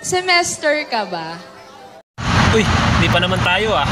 Semester ka ba? Uy, di pa naman tayo ah.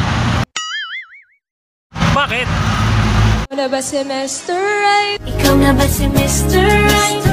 Bakit? Wala ba semester right? Ikaw na ba si Mr. Right?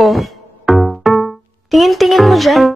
Oh. Tingin-tingin mo dyan.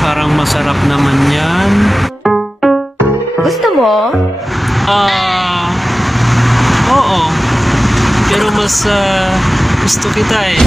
Parang masarap naman yan. Gusto mo? Ah, oo. Pero mas ah, gusto kita eh.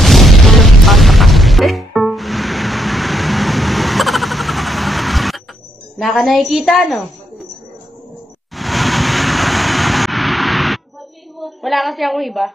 Wala ka nakikita, no? Wala kasi ako iba.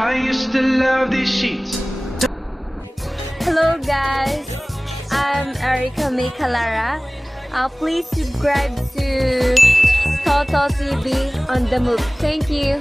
I used to love these sheets. Hello guys, I'm Erica May Calara. Uh, please subscribe to Toto TV on the move. Thank you.